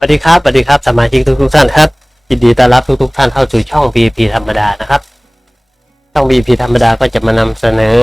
สวัสดีครับสวัสดีครับสมาชิกทุกทุกท่านครับยินดีต้อนรับทุกทุกท่านเข้าสู่ช่อง VP ธรรมดานะครับ ช่อง VP ธรรมดาก็จะมานำเสนอ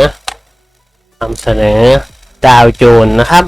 นำเสนอดาวโจนส์นะครับ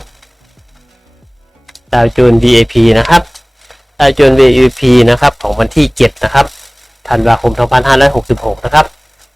ดาวโจนส์ VIP นะครับดาวโจนส์ VIP นะครับของวันที่ 7 นะครับธันวาคม 2566 นะครับ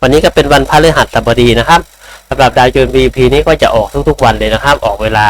วันนี้ก็เป็นวันพฤหัสบดีนะครับสำหรับดาวโจนส์ VIP นี้ก็จะออกทุกๆวันเลยนะครับ ออกเวลา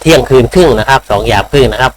เที่ยงคืนครึ่งนะครับสองยามครึ่งนะครับ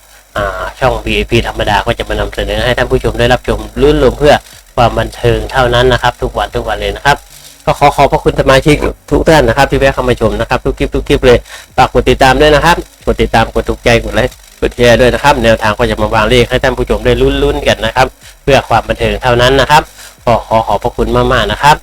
ช่อง VIP ธรรมดาก็จะมานำเสนอให้ท่านผู้ชมได้รับชมลื่นลมเพื่อความบันเทิงเท่านั้นนะครับ ทุกวันทุกวันเลยนะครับ ก็ขอขอบพระคุณสมาชิกทุกท่านนะครับ ที่แวะเข้ามาชมนะครับ ทุกคลิปทุกคลิปเลยฝากกดติดตามด้วยนะครับ กดติดตามกดถูกใจกดไลค์กดแชร์ด้วยนะครับ แนวทางก็จะมาวางเลขให้ท่านผู้ชมได้ลุ้นๆกันนะครับ เพื่อความบันเทิงเท่านั้นนะครับก็ขอขอบพระคุณมากๆนะครับ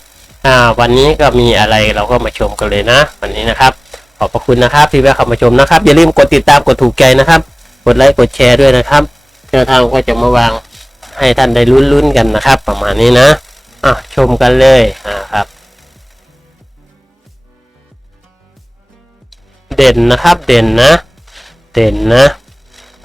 วันนี้ก็มีอะไรเราก็มาชมกันเลยนะ วันนี้นะครับ ขอบพระคุณนะครับที่แวะเข้ามาชมนะครับ อย่าลืมกดติดตามกดถูกใจนะครับ กดไลค์กดแชร์ด้วยนะครับแนวทางก็จะมาวางให้ท่านได้ลุ้นๆกันนะครับ ประมาณนี้นะอะชมกันเลยอ่าครับ เด่นนะครับเด่นนะ เด่นนะ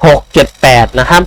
หกเจ็ดแปดนะครับ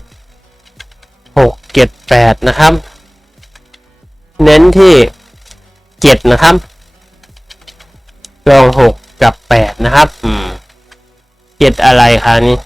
หกเจ็ดแปดนะครับ เน้นที่เจ็ดนะครับรองหกกับแปดนะครับ อืมเจ็ดอะไรคะนี่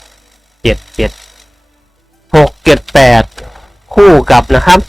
เจ็ดเจ็ดหกเจ็ดแปดคู่กับนะครับ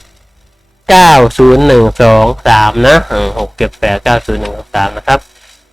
เก้าศูนย์หนึ่งสองสามนะหกเจ็ดแปดเก้าศูนย์หนึ่งสามนะครับ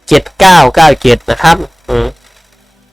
เจ็ดเก้าเก้าเจ็ดนะครับอืม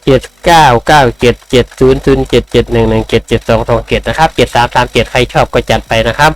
เจ็ดเก้าเก้าเจ็ดเจ็ดศูนย์ศูนย์เจ็ดเจ็ดหนึ่งหนึ่งเจ็ดเจ็ดสองสองเจ็ดนะครับเจ็ดสามสามเจ็ดใครชอบก็จัดไปนะครับ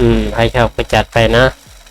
อืมใครชอบก็จัดไปนะ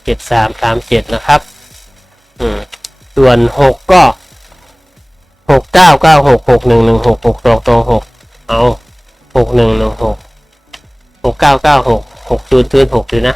เจ็ดสามสามเจ็ดนะครับ อืมส่วนหกก็หกเก้าเก้าหกหกหนึ่งหนึ่งหกหกสองสองหก เอาหกหนึ่งหนึ่งหกหกเก้าเก้าหกหกศูนย์ศูนย์หกดูนะ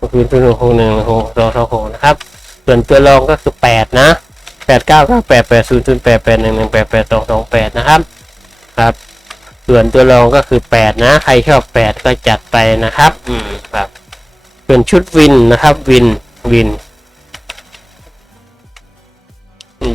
หกศูนย์ศูนย์หกหกหนึ่งหกสองสองหกนะครับ ส่วนตัวรองก็คือแปดนะแปดเก้าเก้าแปดแปดศูนย์ศูนย์แปดแปดหนึ่งหนึ่งแปดแปดสองสองแปดนะครับครับ ส่วนตัวรองก็คือแปดนะ ใครชอบแปดก็จัดไปนะครับ อืมครับส่วนชุดวินนะครับ วินวิน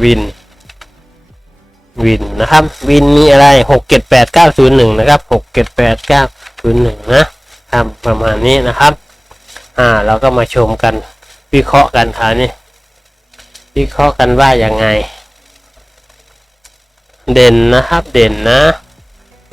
วิน วินนะครับ วินมีอะไรหกเจ็ดแปดเก้าศูนย์หนึ่งนะครับหกเจ็ดแปดเก้าศูนย์หนึ่งนะครับประมาณนี้นะครับอ่าเราก็มาชมกันวิเคราะห์กันค่ะนี่วิเคราะห์กันว่าอยังไง เด่นนะครับ เด่นนะ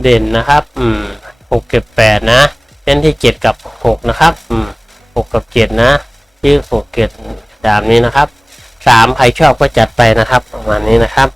เด่นนะครับ อืมหกเจ็ดแปดนะเน้นที่เจ็ดกับหกนะครับ อืมหกกับเจ็ดนะที่หกเจ็ดตามนี้นะครับสามใครชอบก็จัดไปนะครับ ประมาณนี้นะครับ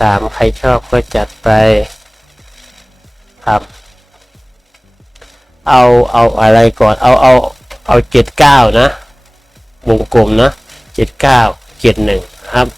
สามใครชอบก็จัดไปครับ เอาเอาอะไรก่อน เอาเอาเอาเจ็ดเก้านะวงกลมนะเจ็ดเก้าเจ็ดหนึ่งครับ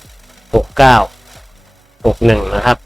หกเก้าหกหนึ่งนะครับ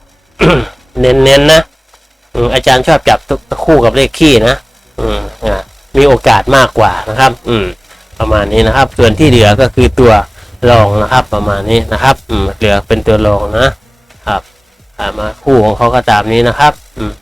เน้นเน้นนะอาจารย์ชอบจับคู่กับเลขขี้นะอืมอ่ามีโอกาสมากกว่านะครับ อืม ประมาณนี้นะครับ ส่วนที่เหลือก็คือตัวรองนะครับ ประมาณนี้นะครับ อืม เหลือเป็นตัวรองนะ ครับามาคู่ของเขาก็ตามนี้นะครับ อืม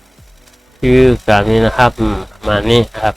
ชื่อตามนี้นะครับ อืมมานี้ครับ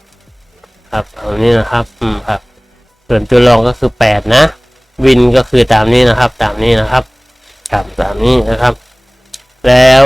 ครับตานี้นะครับ อืมครับ ส่วนตัวรองก็คือแปดนะ วินก็คือตามนี้นะครับ ตามนี้นะครับครับตามนี้นะครับ แล้ว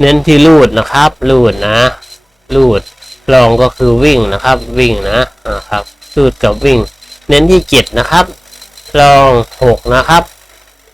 เน้นที่รูดนะครับรูดนะรูดรองก็คือวิ่งนะครับ วิ่งนะครับสูตรกับวิ่ง เน้นที่เจ็ดนะครับ ลองหกนะครับ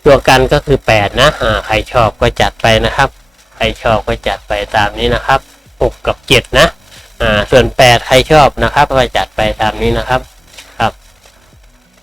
ตัวกันก็คือแปดนะอ่าใครชอบก็จัดไปนะครับ ใครชอบก็จัดไปตามนี้นะครับหกกับเจ็ดนะอ่าส่วนแปดใครชอบนะครับก็จัดไปตามนี้นะครับครับ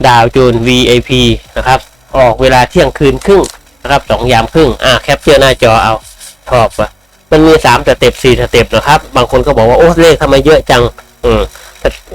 ดาวจูน VIP นะครับ ออกเวลาเที่ยงคืนครึ่งนะครับสองยามครึ่งอ่าแคปเจอร์หน้าจอเอาชอบปะมันมีสามสเต็ปสี่สเต็ปนะครับ บางคนก็บอกว่า โอ้เลขทำไมเยอะจัง อืม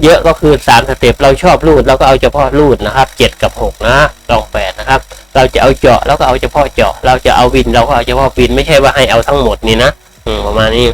เยอะก็คือสามสเต็ปเราชอบรูดเราก็เอาเฉพาะรูดนะครับเจ็ดกับหกนะลองแปดนะครับ เราจะเอาเจาะเราก็เอาเฉพาะเจาะ เราจะเอาวินเราก็เอาเฉพาะวินไม่ใช่ว่าให้เอาทั้งหมดนี่นะอประมาณนี้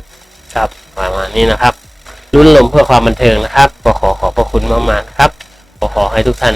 ครับประมาณนี้นะครับรุ่นลมเพื่อความบันเทิงนะครับก็ขอขอบพระคุณมากๆครับก็ขอให้ทุกท่าน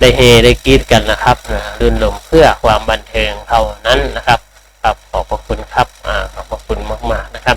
ได้เฮได้กรีดกันนะครับรุ่นลมเพื่อความบันเทิงเท่านั้นนะครับ ครับขอบพระคุณครับอ่าขอบพระคุณมากๆนะครับ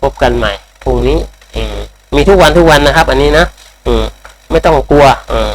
พบกันใหม่พรุ่งนี้อืมมีทุกวันทุกวันนะครับ อันนี้นะอืมไม่ต้องกลัวอืม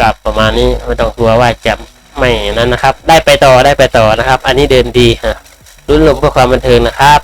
กับประมาณนี้ไม่ต้องกลัวว่าจะ ไม่นั้นนะครับ ได้ไปต่อได้ไปต่อนะครับ อันนี้เดินดีฮะรุ่นลมเพื่อความบันเทิงนะครับ